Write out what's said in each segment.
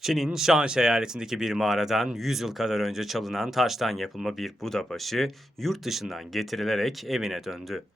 Çin'in Şanşi eyaletindeki bir mağaradan 100 yıl kadar önce çalınan taştan yapılma bir Buda başı yurt dışından getirilerek evine döndü.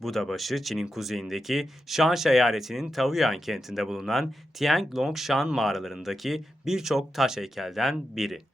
Buda başı Çin'in kuzeyindeki Şanşi eyaletinin Taoyuan kentinde bulunan Tianlongshan mağaralarındaki birçok taş heykelden biri.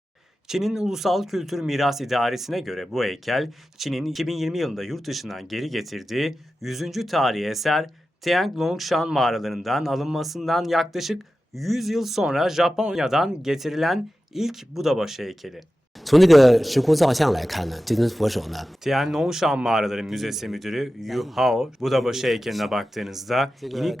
Çin'in Ulusal Kültür Miras İdaresi'ne göre bu heykel, Çin'in 2020 yılında yurt dışından geri getirdiği 100. tarihi eser Tianlongshan mağaralarından alınmasından yaklaşık 100 yıl sonra Japonya'dan getirilen ilk Budabaşı heykeli. 从这个石窟造像来看呢，这尊佛手呢， Tianlongshan Mağaraları Müzesi Müdürü Yu Hao, Budabaşı heykeline baktığınızda inik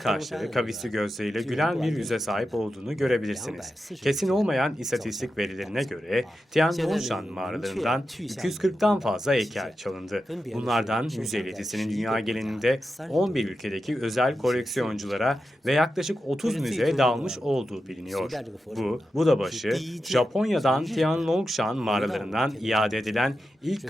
kaşları, kavisli gözleriyle gülen bir yüze sahip olduğunu görebilirsiniz. Kesin olmayan istatistik verilerine göre Tianlongshan mağaralarından 240'tan fazla heykel çalındı. Bunlardan 157'sinin dünya genelinde 11 ülkedeki özel koleksiyonculara ve yaklaşık 30 müzeye dağılmış olduğu biliniyor. Bu, Budabaşı, Japonya'dan Tianlongshan mağaralarından iade edilen ilk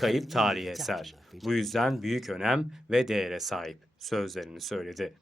kayıp tarihi eser. Bu yüzden büyük önem ve değere sahip sözlerini söyledi.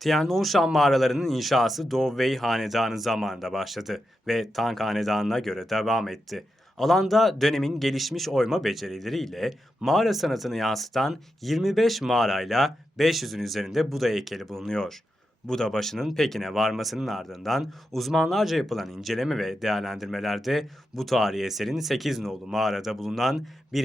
Tianlongshan mağaralarının inşası Doğu Wei Hanedanı zamanında başladı ve Tang Hanedanı'na göre devam etti. Alanda dönemin gelişmiş oyma becerileriyle mağara sanatını yansıtan 25 mağarayla 500'ün üzerinde Buda heykeli bulunuyor. Buda başının Pekin'e varmasının ardından uzmanlarca yapılan inceleme ve değerlendirmelerde bu tarihi eserin 8 nolu mağarada bulunan bir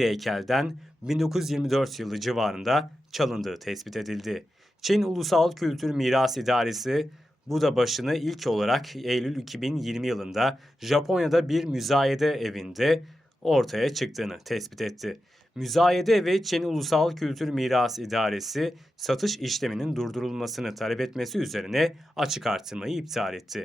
heykelden 1924 yılı civarında çalındığı tespit edildi. Çin Ulusal Kültür Miras İdaresi Buda başını ilk olarak Eylül 2020 yılında Japonya'da bir müzayede evinde ortaya çıktığını tespit etti. Müzayede evi Çin Ulusal Kültür Miras İdaresi satış işleminin durdurulmasını talep etmesi üzerine açık artırmayı iptal etti.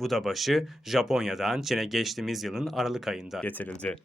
Buda başı Japonya'dan Çin'e geçtiğimiz yılın Aralık ayında getirildi.